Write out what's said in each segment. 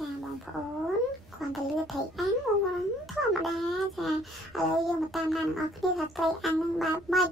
ចាបងប្អូនគ្រាន់តែលឿត្រីអាំងបងប្អូនធម្មតាចាឥឡូវយើងមកតាមដានអ្នកនរគ្នាថាត្រីអាំងនឹងបែបម៉េច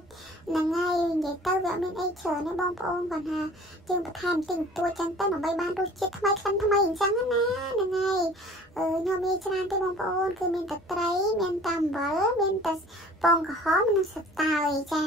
ហ្នឹងហើយនិយាយទៅវាអត់មានអីច្រើនទេបងប្អូនគាត់ថាយើងបន្ថែមតិចតួចចឹងទៅដើម្បីបានរសជាតិថ្មីក្លិនថ្មីអញ្ចឹងណាហ្នឹងហើយអឺខ្ញុំមានច្រើនទេបងប្អូនគឺមានតែត្រីមានតែអំបិលមានតែពងក្រហមនិងស្តាយចា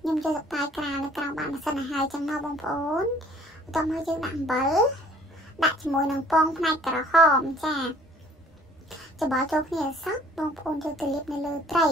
ខ្ញុំយកស្តាយក្រាលនៅក្រោមបាក់ម៉ាស៊ីនឲ្យហើយចឹងមកបងប្អូនបន្ទាប់មកយើងដាក់អំបិល ដាក់ជាមួយនឹងពងផ្នែកក្រហមចាច្បល់ចូលគ្នាសោះបងប្អូនយកទៅលាបនៅលើត្រី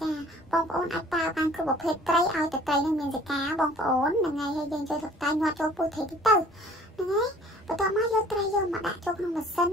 ចាបងប្អូនអាចប្រើបានគ្រប់ប្រភេទត្រីឲ្យតែត្រីនឹងមានសេកាបងប្អូនហ្នឹងហើយហើយយើងយកទឹកតែញាត់ចូលពុះត្រីទៅហ្នឹងហើយបន្ទាប់មកយកត្រីយកមកដាក់ចូលក្នុងម៉ាស៊ីន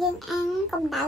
យើងអាំងកម្ដៅ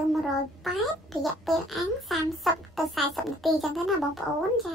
108រយៈពេលអាំង30ទៅ40នាទីចឹងទៅណាបងប្អូនចា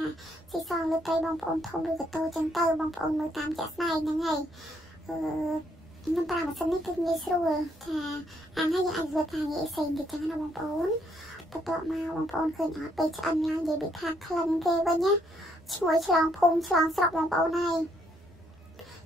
ស៊ីសងលើត្រីបងប្អូនធំឬកតូចឹងទៅបងប្អូនមើលតាមជាក់ស្ដែងហ្នឹងហើយអឺ ខ្ញុំប្រើម៉ាស៊ីននេះគឺងាយស្រួលថាអានហើយយើងអាចធ្វើការងារផ្សេងទៀតចឹងណាបងប្អូនបន្ទាប់មកបងប្អូនឃើញអត់ពេលឆ្អិនឡើងនិយាយពីថាក្លិនគេវិញណាឈ្ងុយឆ្លងភូមិឆ្លងស្រុកបងប្អូនហើយ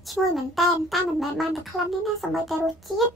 ឈ្ងុយមែនតែនតែមិនមែនបានតែក្លិនទេណាសូម្បីតែរសជាតិ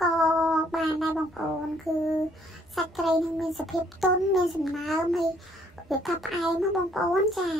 ក៏បានដែរបងប្អូនគឺសាច់ត្រីនឹងមានសភាពទន់មានសំណើមហើយវាកាប់ផ្អែមណាបងប្អូនចា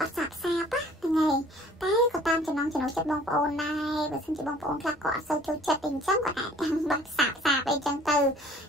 អត់សាបសាបណាហ្នឹងហើយតែក៏តាមចំណងចំណុចចិត្តបងប្អូនដែរបើមិនជាបងប្អូនខ្លះក៏អត់សូវចូលចិត្តអីអញ្ចឹងក៏អាចបាត់សាបសាបអីអញ្ចឹងទៅ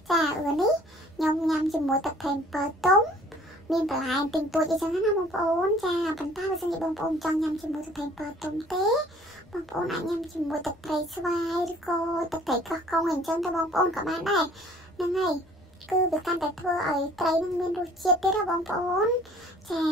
ចាអឺនេះខ្ញុំញ៉ាំជាមួយទឹកថេមពើទុំមានបន្លែទិញទួចអីចឹងណាបងប្អូនចាប៉ុន្តែបើសិនជាបងប្អូនចង់ញ៉ាំជាមួយទឹកថេមពើទុំទេបងប្អូនអាចញ៉ាំជាមួយទឹកត្រីស្វាយឬក៏ទឹកត្រីកោះកុងអីចឹងទៅបងប្អូនក៏បានដែរហ្នឹងហើយគឺវាកាន់តែធ្វើឲ្យត្រីនឹងមានរសជាតិទៀតណាបងប្អូនចា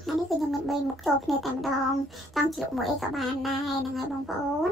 ហើយនេះគឺខ្ញុំមាន3មុខចូលគ្នាតែម្ដងចង់ជ្រក់មួយអីក៏បានដែរហ្នឹងហើយបងប្អូន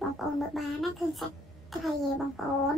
បងប្អូនមើលបានណាឃើញសាច់ត្រីឯងបងប្អូន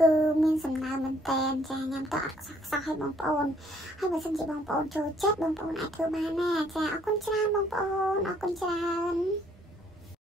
គឺមានសំណើមមែនតែនចាញ៉ាំទៅអត់ខ្សោះខ្សោះឲ្យបងប្អូនហើយបើសិនជាបងប្អូនចូលចិត្តបងប្អូនអាចធ្វើបានណាចាអរគុណច្រើនបងប្អូនអរគុណច្រើន